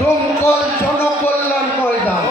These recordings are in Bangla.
দমকল জনকল্যাণ ময়দান।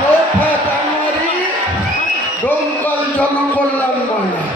চৌঠা জানুয়ারি, দমকল জনকল্যাণ ময়দান।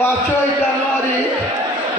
পাঁচই জানুয়ারি,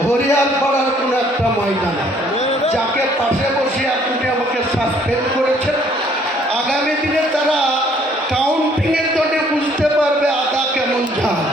হরিয়ালপাড়ার কোনো একটা ময়দান। যাকে পাশে বসে আপনি আমাকে সাসপেন্ড করেছেন। আগামী দিনে তারা কাউন্টিংয়ের জন্য বুঝতে পারবে আদা কেমন ঝাল।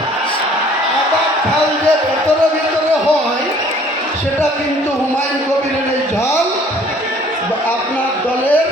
আদা ঝাল যে ভেতরে ভেতরে হয়, সেটা কিন্তু হুমায়ুন কবিরের এই ঝাল বা আপনার দলের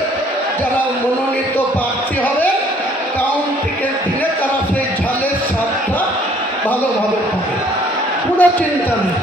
যারা মনোনীত প্রার্থী হবে কাউন্টিংয়ের দিনে তারা সেই ঝালের স্বাদটা ভালোভাবে পাবে। কোনো চিন্তা নেই।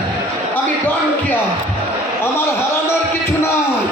আমি ডন কিয়া। আমার হারানোর কিছু নয়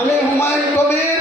আমি হুমায়ুন কবির,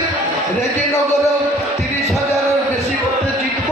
রেজিনগরেও তিরিশ হাজারের বেশি ভোটে জিতব।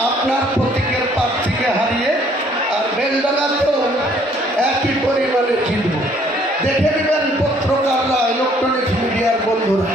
আপনার প্রতীকের প্রার্থীকে হারিয়ে আর বেলডাঙ্গাতেও একই পরিমাণে জিতব। বন্ধুরা,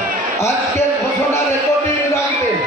আজকের ঘোষণা রেকর্ডিং রাখবেন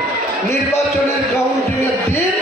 নির্বাচনের কাউন্টিংয়ের দিন,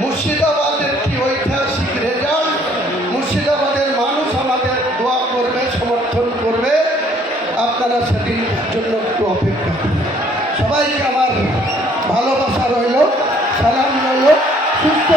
মুর্শিদাবাদের কি ঐতিহাসিক রেজাল্ট মুর্শিদাবাদের মানুষ আমাদের দোয়া করবে, সমর্থন করবে। আপনারা সেদিন জন্য একটু অপেক্ষা সবাইকে আমার ভালোবাসা রইল, সালাম রইল, সুস্থ